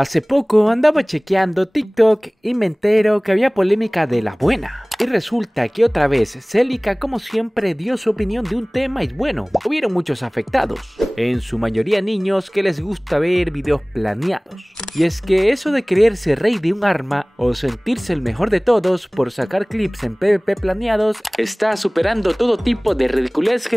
Hace poco andaba chequeando TikTok y me entero que había polémica de la buena. Y resulta que otra vez Celica como siempre dio su opinión de un tema y bueno, hubieron muchos afectados, en su mayoría niños que les gusta ver videos planeados. Y es que eso de creerse rey de un arma o sentirse el mejor de todos por sacar clips en PvP planeados está superando todo tipo de ridiculez que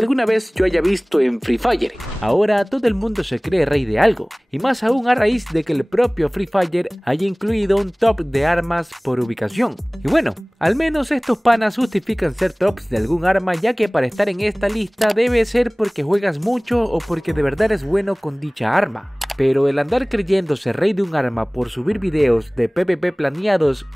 alguna vez yo haya visto en Free Fire. Ahora todo el mundo se cree rey de algo, y más aún a raíz de que el propio Free Fire haya incluido un top de armas por ubicación. Y bueno, al menos estos panas justifican ser tops de algún arma ya que para estar en esta lista debe ser porque juegas mucho o porque de verdad eres bueno con dicha arma pero el andar creyéndose rey de un arma por subir videos de PvP planeados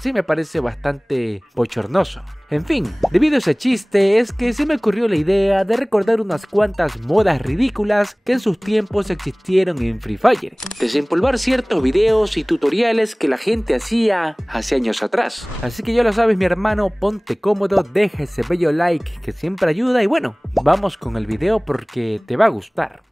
sí me parece bastante bochornoso. En fin, debido a ese chiste es que se me ocurrió la idea de recordar unas cuantas modas ridículas que en sus tiempos existieron en Free Fire. Desempolvar ciertos videos y tutoriales que la gente hacía hace años atrás. Así que ya lo sabes mi hermano, ponte cómodo, deja ese bello like que siempre ayuda y bueno, vamos con el video porque te va a gustar.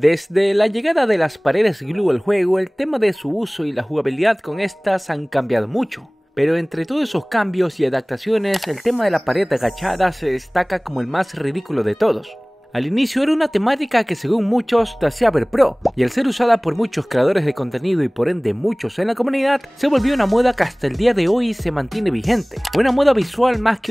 Desde la llegada de las paredes glue al juego, el tema de su uso y la jugabilidad con estas han cambiado mucho. Pero entre todos esos cambios y adaptaciones, el tema de la pared agachada se destaca como el más ridículo de todos. Al inicio era una temática que según muchos te hacía ver pro, y al ser usada por muchos creadores de contenido y por ende muchos en la comunidad, se volvió una moda que hasta el día de hoy se mantiene vigente. Una moda visual más que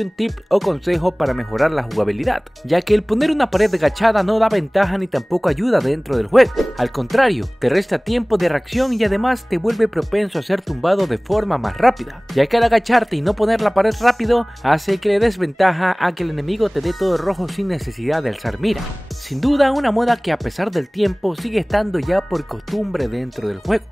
un tip o consejo para mejorar la jugabilidad, ya que el poner una pared agachada no da ventaja ni tampoco ayuda dentro del juego. Al contrario, te resta tiempo de reacción y además te vuelve propenso a ser tumbado de forma más rápida, ya que al agacharte y no poner la pared rápido, hace que le des ventaja a que el enemigo te dé todo rojo sin necesidad de alzar mira. Sin duda una moda que a pesar del tiempo sigue estando ya por costumbre dentro del juego.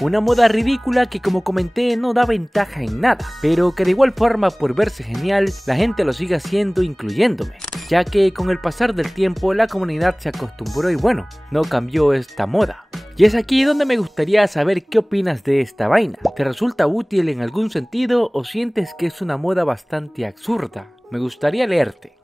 Una moda ridícula que como comenté no da ventaja en nada, pero que de igual forma por verse genial la gente lo sigue haciendo incluyéndome, ya que con el pasar del tiempo la comunidad se acostumbró y bueno, no cambió esta moda. Y es aquí donde me gustaría saber qué opinas de esta vaina. ¿Te resulta útil en algún sentido o sientes que es una moda bastante absurda? Me gustaría leerte.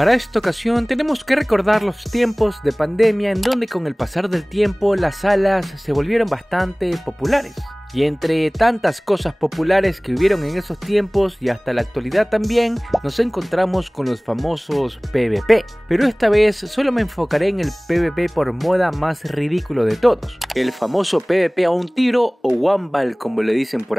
Para esta ocasión tenemos que recordar los tiempos de pandemia en donde con el pasar del tiempo las salas se volvieron bastante populares. Y entre tantas cosas populares que hubieron en esos tiempos y hasta la actualidad también, nos encontramos con los famosos PvP. Pero esta vez solo me enfocaré en el PvP por moda más ridículo de todos. El famoso PvP a un tiro o one ball como le dicen por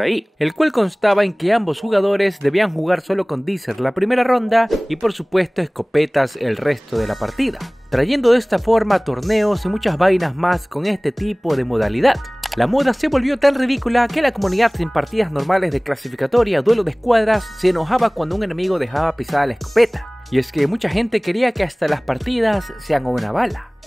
ahí. El cual constaba en que ambos jugadores debían jugar solo con Deezer la primera ronda y por supuesto escopetas el resto de la partida. Trayendo de esta forma torneos y muchas vainas más con este tipo de modalidad. La moda se volvió tan ridícula que la comunidad en partidas normales de clasificatoria duelo de escuadras se enojaba cuando un enemigo dejaba pisada la escopeta. Y es que mucha gente quería que hasta las partidas sean una bala.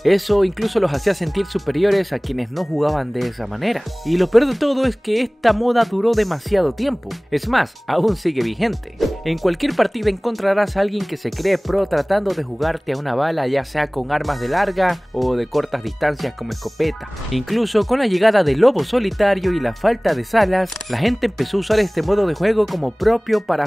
Eso incluso los hacía sentir superiores a quienes no jugaban de esa manera. Y lo peor de todo es que esta moda duró demasiado tiempo. Es más, aún sigue vigente. En cualquier partida encontrarás a alguien que se cree pro tratando de jugarte a una bala ya sea con armas de larga o de cortas distancias como escopeta. Incluso con la llegada del lobo solitario y la falta de salas, la gente empezó a usar este modo de juego como propio para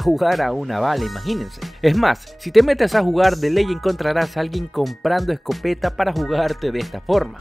jugar a una bala, imagínense. Es más, si te metes a jugar de ley encontrarás a alguien comprando escopeta para jugar jugarte de esta forma.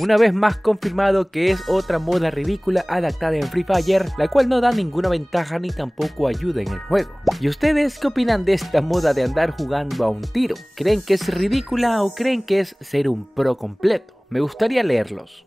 Una vez más confirmado que es otra moda ridícula adaptada en Free Fire, la cual no da ninguna ventaja ni tampoco ayuda en el juego. ¿Y ustedes qué opinan de esta moda de andar jugando a un tiro? ¿Creen que es ridícula o creen que es ser un pro completo? Me gustaría leerlos.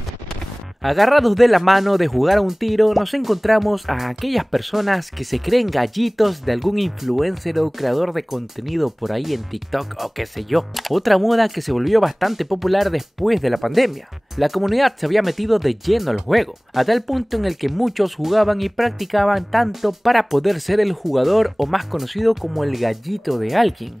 Agarrados de la mano de jugar a un tiro, nos encontramos a aquellas personas que se creen gallitos de algún influencer o creador de contenido por ahí en TikTok o qué sé yo. Otra moda que se volvió bastante popular después de la pandemia. La comunidad se había metido de lleno al juego, a tal punto en el que muchos jugaban y practicaban tanto para poder ser el jugador o más conocido como el gallito de alguien.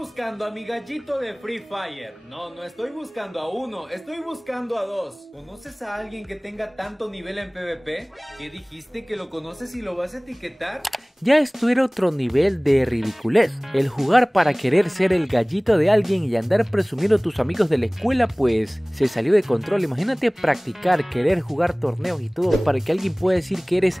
Buscando a mi gallito de Free Fire. No, no estoy buscando a uno, estoy buscando a dos. ¿Conoces a alguien que tenga tanto nivel en PvP? ¿Qué dijiste que lo conoces y lo vas a etiquetar? Ya esto era otro nivel de ridiculez. El jugar para querer ser el gallito de alguien y andar presumiendo a tus amigos de la escuela, pues se salió de control. Imagínate practicar, querer jugar torneos y todo para que alguien pueda decir que eres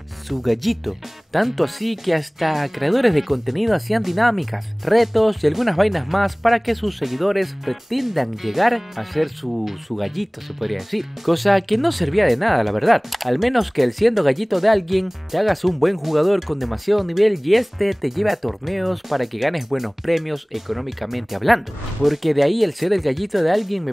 su gallito. Tanto así que hasta creadores de contenido hacían dinámicas, retos y algunas vainas más para que sus seguidores pretendan llegar a ser su, su gallito, se podría decir. Cosa que no servía de nada, la verdad. Al menos que el siendo gallito de alguien, te hagas un buen jugador con demasiado nivel y este te lleve a torneos para que ganes buenos premios económicamente hablando. Porque de ahí el ser el gallito de alguien me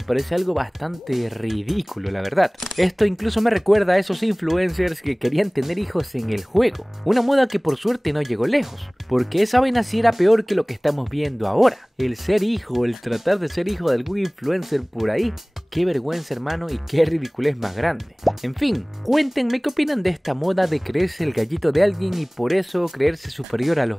parece algo bastante ridículo, la verdad. Esto incluso me recuerda a esos influencers que querían tener hijos en el juego. Una moda que por suerte no llegó lejos, porque esa vaina sí era peor que lo que estamos viendo ahora. El ser hijo, el tratar de ser hijo de algún influencer por ahí. Qué vergüenza hermano y qué ridiculez más grande. En fin, cuéntenme qué opinan de esta moda de creerse el gallito de alguien y por eso creerse superior a los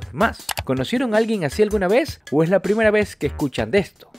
demás. ¿Conocieron a alguien así alguna vez o es la primera vez que escuchan de esto?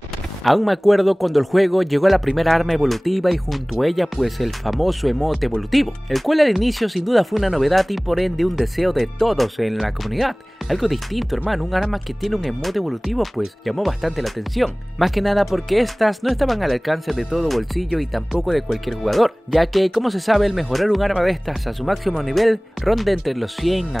Aún me acuerdo cuando el juego llegó a la primera arma evolutiva y junto a ella pues el famoso emote evolutivo, el cual al inicio sin duda fue una novedad y por ende un deseo de todos en la comunidad. Algo distinto hermano, un arma que tiene un emote evolutivo pues llamó bastante la atención, más que nada porque estas no estaban al alcance de todo bolsillo y tampoco de cualquier jugador, ya que como se sabe el mejorar un arma de estas a su máximo nivel ronda entre los 100 a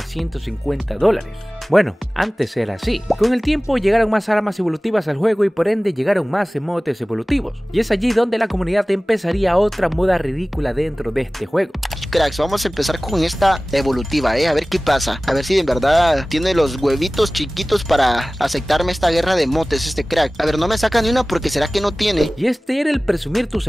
150 dólares. Bueno, antes era así. Con el tiempo llegaron más armas evolutivas al juego y por ende llegaron más emotes evolutivos. Y es allí donde la comunidad empezaría otra moda ridícula dentro de este juego. Cracks, vamos a empezar con esta evolutiva, eh, a ver qué pasa. A ver si de verdad tiene los huevitos chiquitos para aceptarme esta guerra de emotes este crack. A ver, no me saca ni una porque será que no tiene. Y este era el presumir tus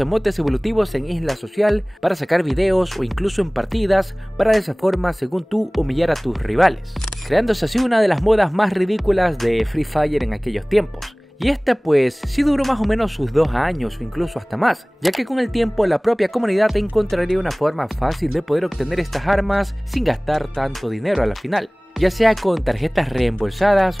emotes evolutivos en Isla Social para sacar videos o incluso en partidas para de esa forma, según tú, humillar a tus rivales creándose así una de las modas más ridículas de Free Fire en aquellos tiempos. Y esta pues sí duró más o menos sus dos años o incluso hasta más, ya que con el tiempo la propia comunidad encontraría una forma fácil de poder obtener estas armas sin gastar tanto dinero a la final ya sea con tarjetas reembolsadas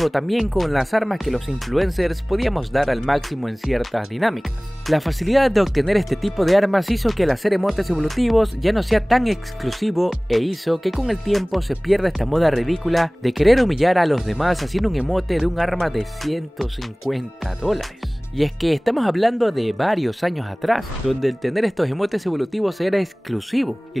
o también con las armas que los influencers podíamos dar al máximo en ciertas dinámicas. La facilidad de obtener este tipo de armas hizo que el hacer emotes evolutivos ya no sea tan exclusivo e hizo que con el tiempo se pierda esta moda ridícula de querer humillar a los demás haciendo un emote de un arma de 150 dólares. Y es que estamos hablando de varios años atrás, donde el tener estos emotes evolutivos era exclusivo y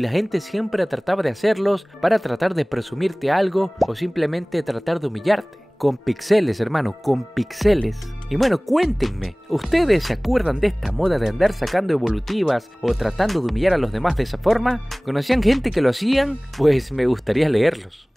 la gente siempre trataba de hacerlos para tratar de presumirte algo o simplemente tratar de humillarte. Con pixeles, hermano, con pixeles. Y bueno, cuéntenme, ¿ustedes se acuerdan de esta moda de andar sacando evolutivas o tratando de humillar a los demás de esa forma? ¿Conocían gente que lo hacían? Pues me gustaría leerlos.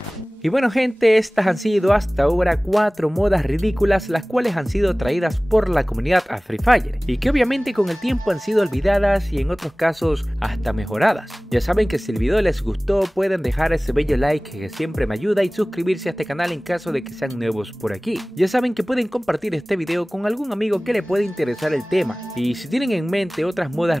Y bueno gente, estas han sido hasta ahora cuatro modas ridículas las cuales han sido traídas por la comunidad a Free Fire y que obviamente con el tiempo han sido olvidadas y en otros casos hasta mejoradas. Ya saben que si el video les gustó pueden dejar ese bello like que siempre me ayuda y suscribirse a este canal en caso de que sean nuevos por aquí. Ya saben que pueden compartir este video con algún amigo que le pueda interesar el tema y si tienen en mente otras modas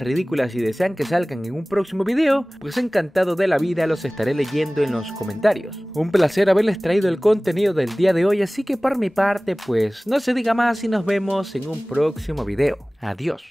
ridículas y desean que salgan en un próximo video, pues encantado de la vida los estaré leyendo en los comentarios. Un placer haberles traído el contenido del día de hoy, así que por mi parte pues no se diga más y nos vemos en un próximo video. Adiós.